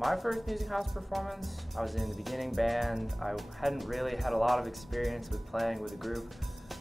My first Music House performance, I was in the beginning band. I hadn't really had a lot of experience with playing with a group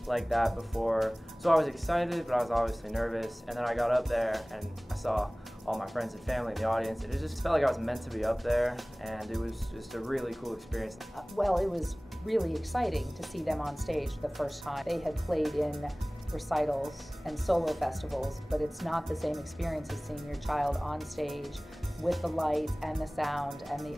like that before. So I was excited, but I was obviously nervous. And then I got up there and I saw all my friends and family in the audience. And it just felt like I was meant to be up there. And it was just a really cool experience. Uh, well, it was really exciting to see them on stage the first time. They had played in recitals and solo festivals, but it's not the same experience as seeing your child on stage with the lights and the sound and the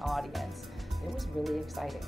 audience. It was really exciting.